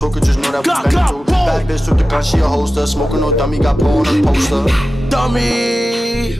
Crooked, just know that we Glock, through. boom. Bad bitch took the gun, she a holster. Smoking no dummy, got porn on the poster. Dummy.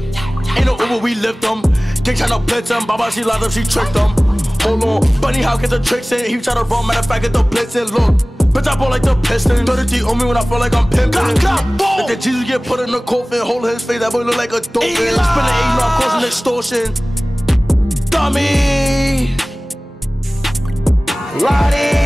Ain't no Uber, we lift them. Gang tryna blitz them. Baba, she lied up, she tricked them. Hold on. Bunny, how get the tricks in? He try to run, matter of fact, get the blitz in. Look. Bitch, I ball like the piston. 30 on me when I feel like I'm pimping. Glock, Glock, boom. Let the Jesus get put in the coffin. Hold his face, that boy look like a dolphin. Spinning eight, I'm causing extortion. Dummy. Lottie.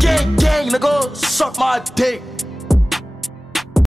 Gang. Gang. Nigga, suck my dick.